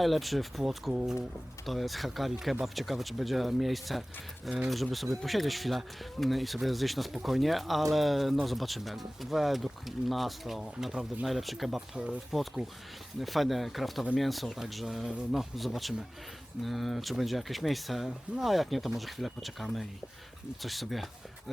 Najlepszy w Płocku to jest Hakari Kebab. Ciekawe, czy będzie miejsce, e, żeby sobie posiedzieć chwilę mm, i sobie zjeść na spokojnie, ale no zobaczymy. Według nas to naprawdę najlepszy kebab e, w Płocku. Fajne, kraftowe mięso, także no zobaczymy, e, czy będzie jakieś miejsce. No a jak nie, to może chwilę poczekamy i coś sobie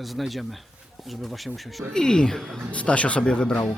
znajdziemy, żeby właśnie usiąść. I Stasio sobie wybrał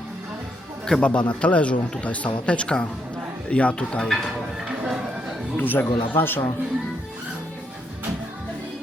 kebaba na talerzu, tutaj sałateczka, ja tutaj dużego lawasza.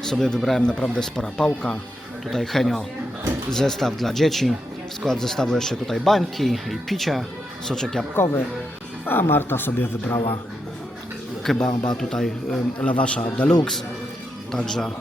Sobie wybrałem naprawdę spora pałka. Tutaj Henio zestaw dla dzieci. W skład zestawu jeszcze tutaj bańki i picie, soczek jabłkowy. A Marta sobie wybrała kebaba tutaj lawasza deluxe. Także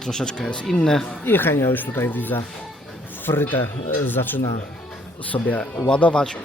troszeczkę jest inny. I Henio już tutaj widzę frytę y, zaczyna sobie ładować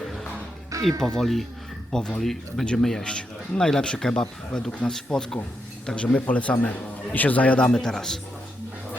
i powoli, powoli będziemy jeść. Najlepszy kebab według nas w Płocku, także my polecamy i się zajadamy teraz.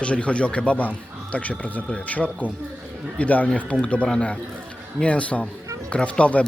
Jeżeli chodzi o kebaba, tak się prezentuje w środku. Idealnie w punkt dobrane mięso, kraftowe,